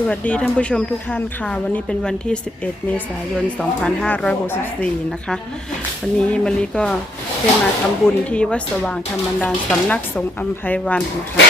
สวัสดีท่านผู้ชมทุกท่านค่ะ วันนี้เป็นวันที่ 11 เมษายน 2564 นะคะ วันนี้มะลิก็ได้มาทำบุญที่วัดสว่างธรรมดานสำนักสงฆ์อัมไพวันนะคะ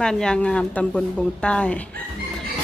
บ้านยางงามตำบลบุงใต้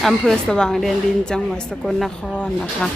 อำเภอสว่างเดนดินจังหวัดสกลนครนะคะ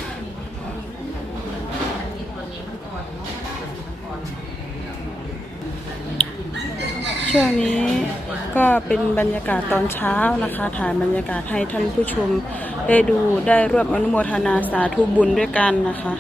ช่วงนี้ ก็เป็นบรรยากาศตอนเช้านะคะ ถ่ายบรรยากาศให้ท่านผู้ชมได้ดูได้ร่วมอนุโมทนาสาธุบุญด้วยกันนะคะ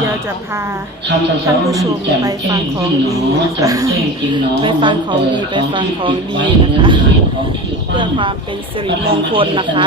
เดี๋ยวจะพาท่านผู้ชมไปฟังของดีนะคะไปฟังของดีไปฟังของดีนะคะ พื่อความเป็นสิริมงคลนะคะ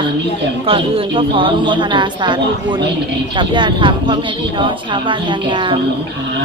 ก่อนอื่นก็ขออนุโมทนาสาธุบุญ กับญาติธรรมพ่อแม่พี่น้องชาวบ้านยางงาม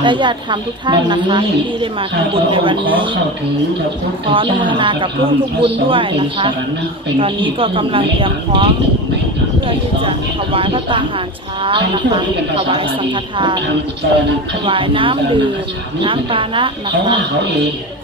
และญาติธรรมทุกท่านนะคะ ที่ได้มาทำบุญในวันนี้ ขออนุโมทนากับทุกทุกบุญด้วยนะคะ ตอนนี้ก็กำลังเตรียมพร้อม พื่อที่จะถวายพระตาหารเช้านะคะถวายสังฆทานถวายน้ำดื่มน้ำปานะนะคะ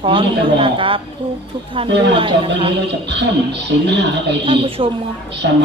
ขออนุโมทนากับทุกทุกท่านด้วยนะจะวันคะนี้เราจะพิ่มสินห้าเข้าไปท่านผู้ชม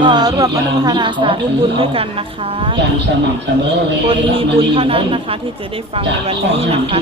ก็ร่วมอนุโมทนาสาธุบุญด้วยกันนะคะอย่างสม่ำเสมอเลยคนมีบุญเท่านั้นนะคะ ที่จะได้ฟังในวันนี้นะคะ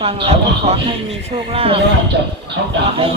ฟังแล้วก็ขอให้มีโชคลาภเพื่อว่าจะเขากล่าวแล้ว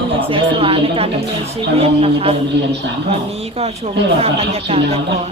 ก็บอกเลยเดินเรียนสามรอวันบนี้ก็ชมภาพบรรยากาศไปก่อน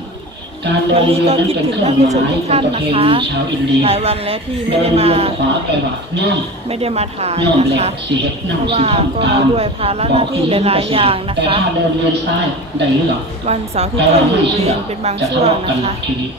การเดินเรียนนั้นเป็นเครื่องหมายเป็นประเพณีชาวอินเดียหลายวันแล้วที่ไม่เดินได้เรีมายนขวาไปวัดน้อมไม่ได้มาถ่ายน้อมนะแหลคะกสีเห็ดเพน้ำราะสีว่าขาวก็ขาวด้วยภาระหน้าที่หลายๆอย่างนะแต่คะถ้าเดินเรียนซ้ายได้หรือเปล่าวันเสาร์ที่แต่ก็เราอยู่ไม่เรีเชื่อยนเป็นบางจะช่วทะงเลาะกันนะคะทีนี้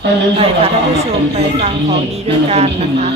เพราะฉะนั้นไปค่ะท่านผู้ชมไปฟังของดีด้วยกันนะคะ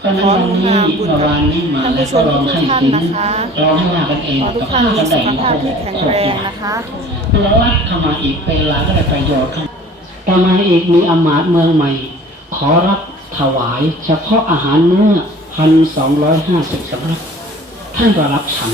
เพราะฉะนั้นวันนี้เมื่อวานนี้มาท่านผู้ชมทุกท่านนนะคะลอท่ากันเองขอทุกท่านมีสุขภาพที่แข็งแรงนะคะแล้ววัดเข้ามาอีกเป็นเวลาก็ได้ประโยชน์ครับต่อมาอีกมีอมาตเมืองใหม่ ขอรับถวายเฉพาะอาหารเนื้อพันสองร้อยห้าสิบสำรับท่านก็รับฉัน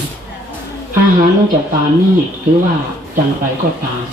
อาหารเนื่องจากกานี่หรือว่าจังไรก็ตาม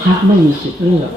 พระไม่มีสิทธิ์เลือก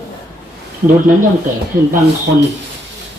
ดุจนั้นย่อมเกิดขึ้นบางคน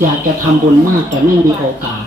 อยากจะทำบุญมากแต่ไม่มีโอกาส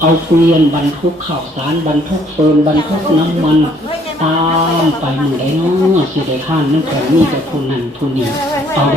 เอาเกวียนบรรทุกข้าวสารบรรทุกเฟิร์นบรรทุกน้ำมันตามไปมือได้เนาะสิได้ข้านนั่นแต่นี่แต่ผู้นั้นผู้นี้เอาไป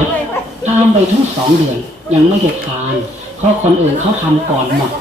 ตามไปทั้งสองเดือน ยังไม่ได้ทาน เพราะคนอื่นเขาทำก่อนหมด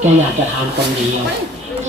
แกอยากจะทานคนเดียว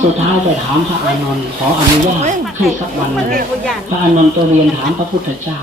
สุดท้ายไปถามพระอานนท์ขออนุญาตให้สักวันหนึ่งพระอานนท์ตัวเรียนถามพระพุทธเจ้า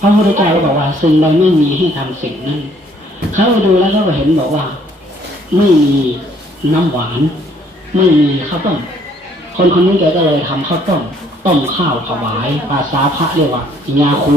พระพุทธเจ้าบอกว่าสิ่งใดไม่มีให้ทำสิ่งนั้น เขาดูแล้วเขาก็เห็นบอกว่า ไม่มีน้ำหวาน ไม่มีข้าวต้มคนคนนี้แกก็เลยทำข้าวต้มต้มข้าวถวายภาษาพระเรียกว่ายาคู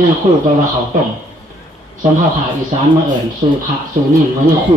ยาคูแปลว่าข้าวต้มสำภาษาอีสานมาเอิ่นซื้อพระซื้อนี่มันยาคู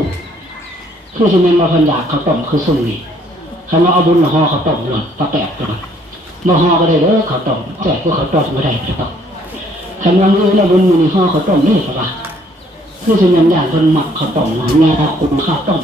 คือที่มันมาพันอยากข้าวต้มคือสุ่มนี่คำว่าเอาบุญมาห่อข้าวต้มหน่อยปลาแปะหน่อยมาห่อก็ได้เด้อข้าวต้มแจกก็ข้าวต้มไม่ได้หรอกคำว่าอื่นเอาบุญมีห่อข้าวต้มนี่หรอปะ คือที่มันอยากคนหมักข้าวต้มหรืยาคุมข้าวต้ม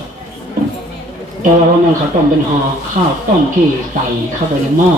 แต่ว่ามันข้าวต้มเป็นห่อข้าวต้มที่ใส่เข้าไปในหม้อ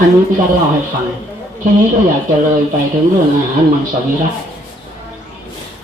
อันนี้พี่ก็เล่าให้ฟัง ทีนี้ก็อยากจะเลยไปถึงเรื่องอาหารมังสวิรัต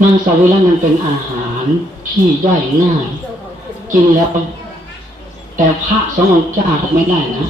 มังสวิรัตมันเป็นอาหารที่ย่อยง่าย กินแล้วแต่พระสงฆ์เจ้าไม่ได้นะ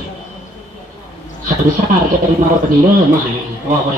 ขันซ่าจะเป็นมาวันนี้เริ่มมาหายว่าไป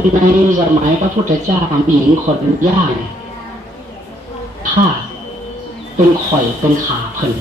ในสมัยพระพุทธเจ้าหญิงคนย่างถ้าเป็นข่อยเป็นขาเพิ่น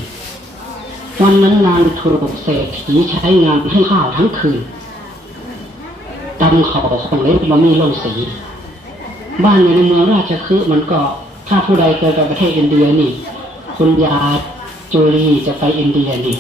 วันนั้นนางถูกเศรษฐีใช้งานให้ข้าวทั้งคืนตำเขาของเล็กบะมีลงสี บ้านในเมืองราชคฤห์มันก็ถ้าผู้ใดเคยไปประเทศอินเดียนี่ คุณยาจูลีจะไปอินเดียนี่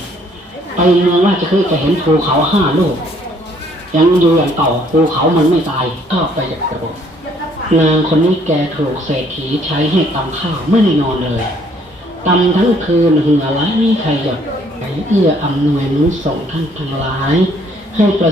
ไปเมืองราชคฤห์จะเห็นภูเขาห้าลูก ยังอยู่อย่างเก่าภูเขามันไม่ตายก็ไปอย่างเดิมนางคนนี้แกถูกเศรษฐีใช้ให้ตำข้าวไม่ได้นอนเลยตำทั้งคืนเหงื่อไหลใครหยดไหลเอื้ออำนวยนุนส่งท่านทั้งหลาย ให้ประ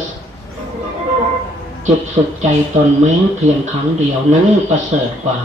จิตฝึกใจตนแม้เพียงครั้งเดียวนั้นประเสริฐกว่า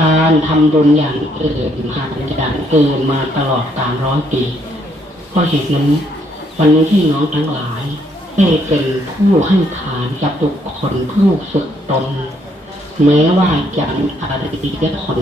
การทำบุญอย่างอื่นหากอย่างอื่นมาตลอดตามร้อยปีเพราะเหตุนั้น วันนี้ที่น้องทั้งหลาย ได้เป็นผู้ให้ทานกับบุคคลผู้ฝึกตน แม้ว่าจะอาจจะคน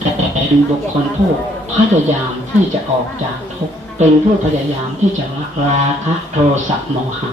แต่เป็นบุคคลผู้พยายามที่จะออกจากทุกข์เป็นผู้พยายามที่จะละราคะโทสะโมหะ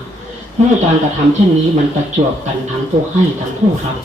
เมื่อการกระทำเช่นนี้มันประจวบกันทั้งผู้ให้ทั้งผู้รับ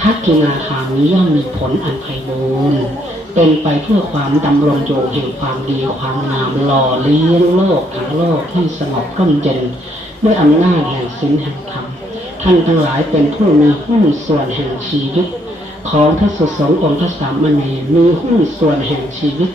ทักกินาคามีย่อมมีผลอันไพบูรณ์เป็นไปเพื่อความดำรงอยู่แห่งความดีความงามหล่อเลี้ยงโลกทั้งโลกให้สงบร่มเย็น ด้วยอำนาจแห่งศีลแห่งธรรมท่านทั้งหลายเป็นผู้มีหุ้นส่วนแห่งชีวิต ของพระสุสงฆ์องค์พระสามเณรมีหุ้นส่วนแห่งชีวิต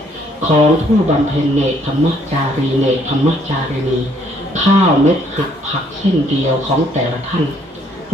ของผู้บำเพ็ญเนกธรรมจารีเนกธรรมจารีนีข้าวเม็ดหักผักเส้นเดียวของแต่ละท่าน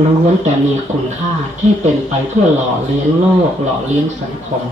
ล้วนแต่มีคุณค่าที่เป็นไปเพื่อหล่อเลี้ยงโลกหล่อเลี้ยงสังคม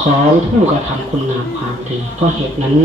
ของผู้กระทำคุณงามความดีเพราะเหตุนั้น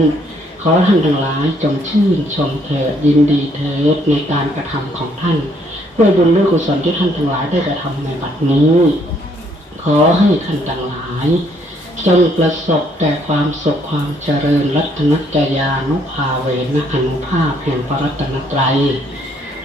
ขอท่านทั้งหลายจงชื่นชมเถิดยินดีเถิดในการกระทำของท่านด้วยบุญด้วยกุศลที่ท่านทั้งหลายได้กระทำในบัดนี้ ขอให้ท่านทั้งหลาย จงประสบแต่ความสุขความเจริญรัตนจยานุภาเวนะอนุภาพแห่งพระรัตนตรัย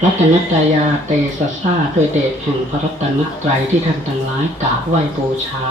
รัตนจยาเตสะซาด้วยเดชแห่งพระรัตนตรัยที่ท่านทั้งหลายกราบไหว้บูชา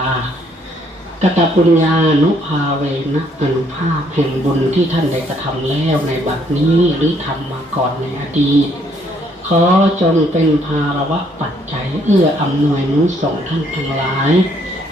กตปุญญานุภาเวนะอนุภาพแห่งบุญที่ท่านได้กระทำแล้วในบัดนี้หรือทำมาก่อนในอดีตขอจงเป็นภาระวะปัจจัยเอื้ออำนวยนุส่งท่านทั้งหลาย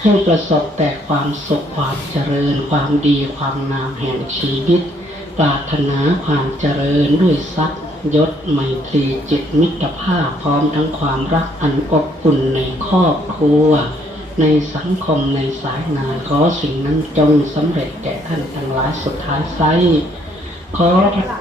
ให้ประสบแต่ความสุขความเจริญความดีความงามแห่งชีวิต ปรารถนาความเจริญด้วยทรัพย์ยศไมตรีจิตมิตรภาพพร้อมทั้งความรักอันอบอุ่นในครอบครัว ในสังคมในสายงานขอสิ่งนั้นจงสำเร็จแก่ท่านทั้งหลายสุดท้ายไซขอพระ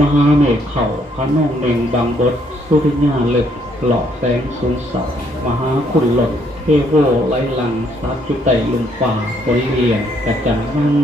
มหาเมฆเข่าพระนองเมงบางบดสุริยาเล็กหลอกแสงสูงเสามหาขุนหลดเทโวไลลังสัตจุไตลุมป่าฝนเรียงกระจังมั่ง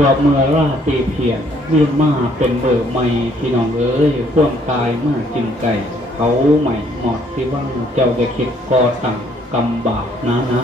พวกเมื่อราตีเพียรเรียนมาเป็นเบอร์ใหม่พี่น้องเอ้ยพ่วงกายมากินไก่เขาใหม่หมอดที่ว่างเจ้าจะคิดก่อตั้งกำบาปนะนะ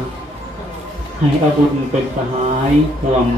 ให้อาบุญเป็นสหายความ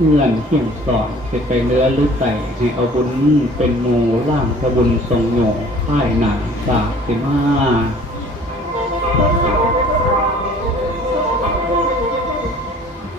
เงื่อนเที่ยงสอนเสร็จไปเนื้อหรือไตให้อาบุญเป็นหนูร่างสบุญทรงโยพ่าหนาสาสิมา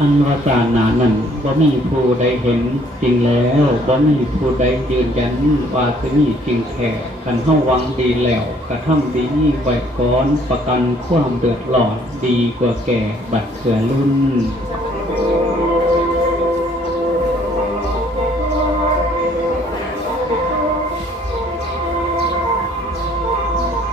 อันว่าสานานั้นว่ามีผู้ใดเห็นจริงแล้วว่ามีผู้ใดยืนยันว่าจะมีจริงแค่กันเข้าวังดีแล้วกระทำดีไว้ก้อนประกันความเดือดร้อนดีกว่าแก่บัดเถื่อรุ่น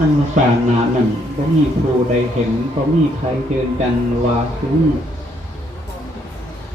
อันวาสานานั้นว่ามีผู้ใดเห็นว่ามีใครยืนยันว่าถึง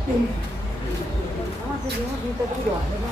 รุ่นใส่ตามจูดนะมา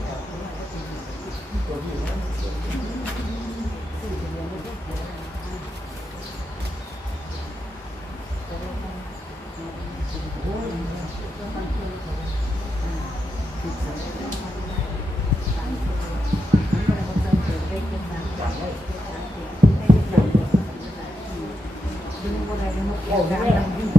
างล่างใช่ไห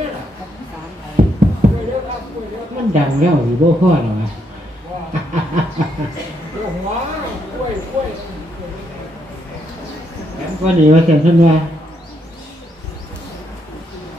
มมันดังแล้วอยู่บ่พ่อหรอวะว่าดีว่าเสียงขึ้นว่า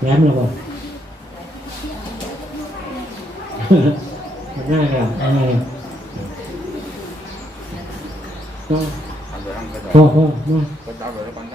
แย้มหรอบ่มันง่ายครับง่ हो. हो, हो. हो हो